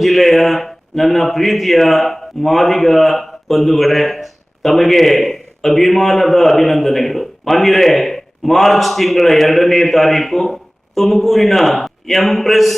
ಜಿಲ್ಲೆಯ ನನ್ನ ಪ್ರೀತಿಯ ಮಾದಿಗ ಬಂಧುಗಳೇ, ತಮಗೆ ಅಭಿಮಾನದ ಅಭಿನಂದನೆಗಳು. ಮಾನ್ಯರೇ, ಮಾರ್ಚ್ ತಿಂಗಳ ಎರಡನೇ ತಾರೀಕು ತುಮಕೂರಿನ ಎಂಪ್ರೆಸ್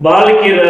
ಬಾಲಕಿಯರ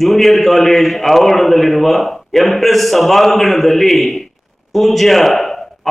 ಜೂನಿಯರ್ ಕಾಲೇಜ್ ಆವರಣದಲ್ಲಿರುವ ಎಂಪ್ರೆಸ್ ಸಭಾಂಗಣದಲ್ಲಿ ಪೂಜ್ಯ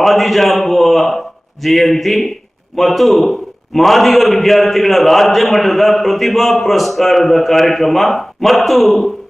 ಆದಿಜಾಂಬುವ ಜಯಂತಿ ಮತ್ತು ಮಾದಿಗ ವಿದ್ಯಾರ್ಥಿಗಳ ರಾಜ್ಯ ಮಟ್ಟದ ಪ್ರತಿಭಾ ಪುರಸ್ಕಾರದ ಕಾರ್ಯಕ್ರಮ ಮತ್ತು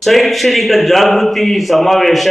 ಶೈಕ್ಷಣಿಕ ಜಾಗೃತಿ ಸಮಾವೇಶ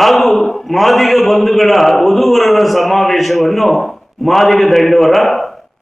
ಹಾಗೂ ಮಾದಿಗ ಬಂಧುಗಳ ವಧುವರರ ಸಮಾವೇಶವನ್ನು ಮಾದಿಗ ದಂಡೋರ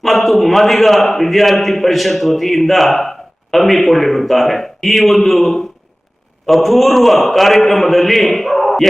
ಮತ್ತು ಮಾದಿಗ ವಿದ್ಯಾರ್ಥಿ ಪರಿಷತ್ ವತಿಯಿಂದ ಹಮ್ಮಿಕೊಂಡಿರುತ್ತಾರೆ. ಈ ಒಂದು ಅಪೂರ್ವ ಕಾರ್ಯಕ್ರಮದಲ್ಲಿ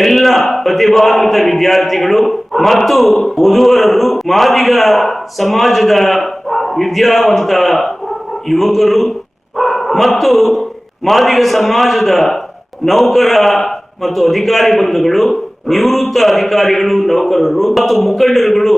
ಎಲ್ಲ ಪ್ರತಿಭಾನ್ವಿತ ವಿದ್ಯಾರ್ಥಿಗಳು ಮತ್ತು ವಧುವರರು, ಮಾದಿಗ ಸಮಾಜದ ವಿದ್ಯಾವಂತ ಯುವಕರು ಮತ್ತು ಮಾದಿಗ ಸಮಾಜದ ನೌಕರ ಮತ್ತು ಅಧಿಕಾರಿ ಬಂಧುಗಳು, ನಿವೃತ್ತ ಅಧಿಕಾರಿಗಳು, ನೌಕರರು ಮತ್ತು ಮುಖಂಡರುಗಳು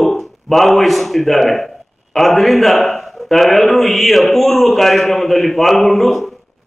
ಭಾಗವಹಿಸುತ್ತಿದ್ದಾರೆ. ಆದ್ದರಿಂದ ತಾವೆಲ್ಲರೂ ಈ ಅಪೂರ್ವ ಕಾರ್ಯಕ್ರಮದಲ್ಲಿ ಪಾಲ್ಗೊಂಡು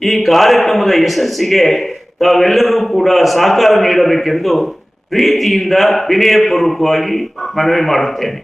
ಈ ಕಾರ್ಯಕ್ರಮದ ಯಶಸ್ಸಿಗೆ ತಾವೆಲ್ಲರೂ ಕೂಡ ಸಹಕಾರ ನೀಡಬೇಕೆಂದು ಪ್ರೀತಿಯಿಂದ ವಿನಯಪೂರ್ವಕವಾಗಿ ಮನವಿ ಮಾಡುತ್ತೇನೆ.